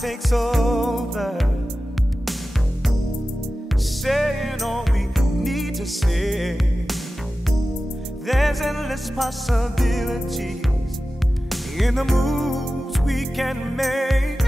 takes over, saying all we need to say. There's endless possibilities in the moves we can make.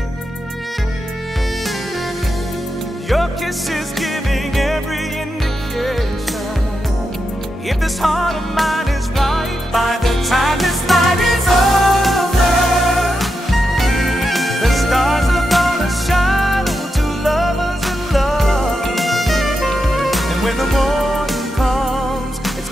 Your kiss is giving every indication. If this heart of mine is right, by the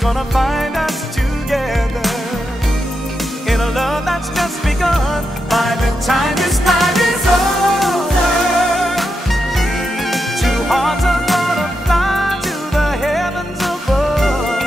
gonna find us together in a love that's just begun. By the time this night is over, two hearts are gonna fly to the heavens above,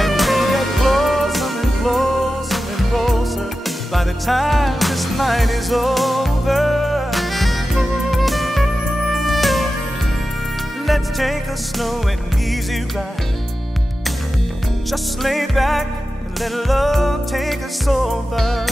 and we get closer and closer and closer. By the time this night is over. Let's take a slow and easy ride. Just lay back and let love take us over.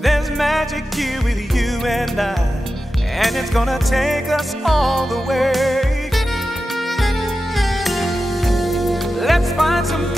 There's magic here with you and I, and it's gonna take us all the way. Let's find some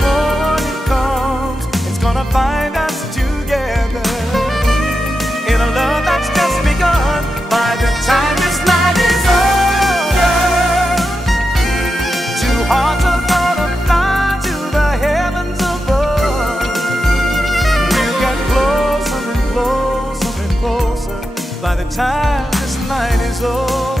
time this night is over.